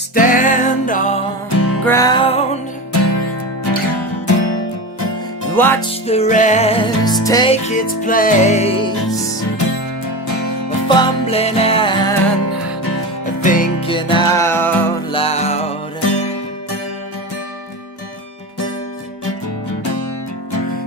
Stand on ground and watch the rest take its place. A fumbling and thinking out loud.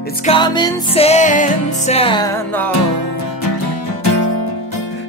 It's common sense and all.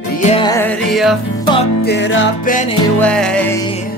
Yet you fucked it up anyway.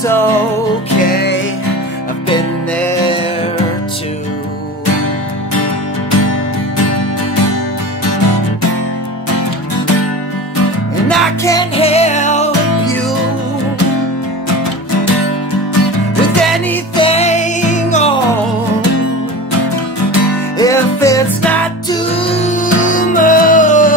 That's okay. I've been there too. And I can't help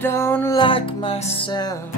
don't like myself,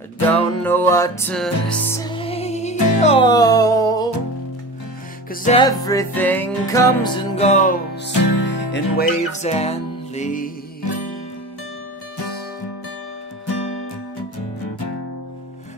I don't know what to say. Oh, cause everything comes and goes in waves and leaves.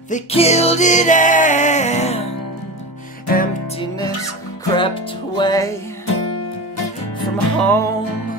They killed it and emptiness crept away from home.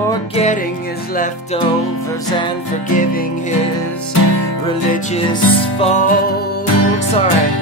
Forgetting his leftovers and forgiving his religious folks. Alright.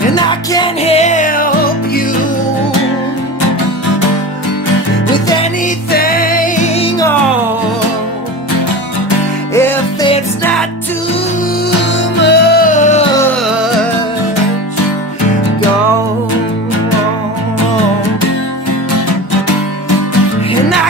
And I can't help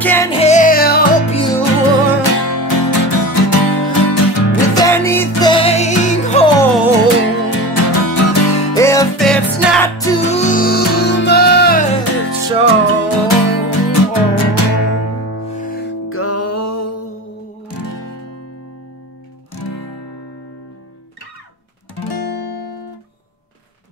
Can't help you with anything. Oh, if it's not too much. Oh, go.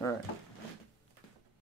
All right.